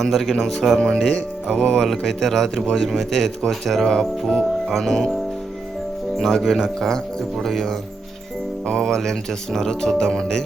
అందరికీ నమస్కారం అండి. అవ్వ వాళ్ళకైతే రాత్రి భోజనం అయితే ఎత్తుకొచ్చారు. అప్పు అను నాగవేనక్క ఇప్పుడు అవ్వ వాళ్ళు ఏం చేస్తున్నారో చూద్దామండి.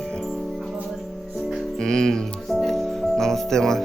నమస్తే మా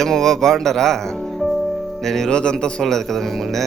ఏమవ్వా బాగుండరా? నేను ఈరోజంతా అంతా చూడలేదు కదా మిమ్మల్ని.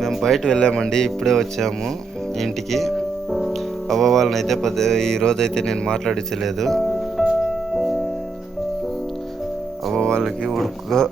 మేము బయట వెళ్ళామండి. ఇప్పుడే వచ్చాము ఇంటికి. అవ్వ వాళ్ళని అయితే ఈ రోజైతే నేను మాట్లాడించలేదు. అవ్వ వాళ్ళకి ఉడుకుగా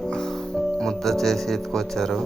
ముద్ద చేసి ఎత్తుకొచ్చారు.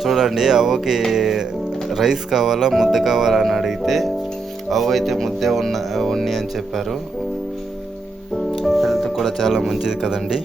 చూడండి అవ్వకి రైస్ కావాలా ముద్ద కావాలా అని అడిగితే అవ్వ అయితే ముద్దే ఉన్న ఉన్ని అని చెప్పారు. హెల్త్ కూడా చాలా మంచిది కదండి.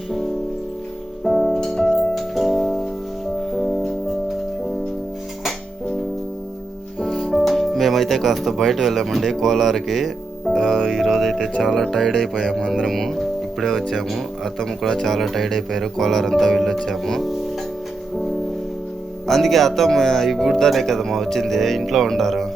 మేమైతే కాస్త బయట వెళ్ళామండి. కోలార్కి. ఈరోజైతే చాలా టైర్డ్ అయిపోయాము అందరము. ఇప్పుడే వచ్చాము. అత్తమ్మ కూడా చాలా టైర్డ్ అయిపోయారు. కోలార్ అంతా వెళ్ళొచ్చాము. అందుకే అత్తమ్మ ఇప్పుడుదానే కదమ్మా వచ్చింది. ఇంట్లో ఉండారు.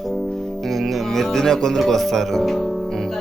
మీరు తినే కొందరికి వస్తారు. ఉమ్.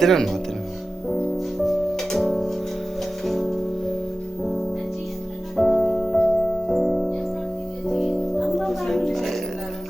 తినండి తినండి.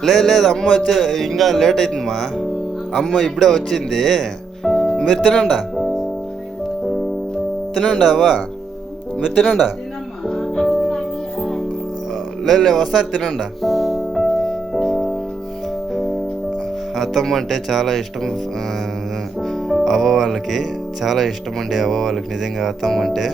లేదు లేదు అమ్మ వచ్చే ఇంకా లేట్ అవుతుందమ్మా అమ్మ ఇప్పుడే వచ్చింది. మీరు తినండా? తినండి అవ్వా? మీరు తినండా? లేదు లేదు ఒకసారి తినండా? అత్తమ్మ అంటే చాలా ఇష్టం అవ్వ వాళ్ళకి. చాలా ఇష్టం అండి అవ్వ వాళ్ళకి నిజంగా అత్తమ్మ అంటే.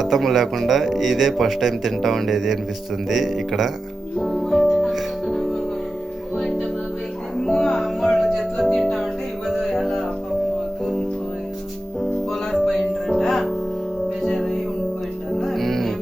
అత్తమ్మ లేకుండా ఇదే ఫస్ట్ టైం తింటా ఉండేది అనిపిస్తుంది ఇక్కడ. చేతిలో తింటా ఉంటే ఇవ్వదు. ఎలా? పాపం పోయిండ్రంట.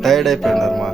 టైర్డ్ అయిపోయినారు మా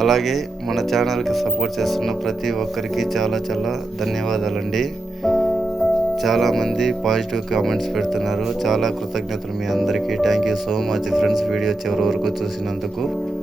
అలాగే మన ఛానల్కి సపోర్ట్ చేస్తున్న ప్రతి ఒక్కరికి చాలా చాలా ధన్యవాదాలండి. చాలామంది పాజిటివ్ కామెంట్స్ పెడుతున్నారు. చాలా కృతజ్ఞతలు మీ అందరికీ. Thank you so much friends video చివరి వరకు చూసినందుకు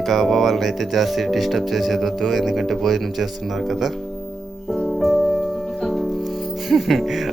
ఇంకా అవ్వ వాళ్ళని అయితే జాస్తి డిస్టర్బ్ చేసేదొద్దు ఎందుకంటే భోజనం చేస్తున్నారు కదా.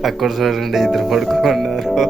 అక్కడ చూడండి ఇద్దరు పడుకున్నారు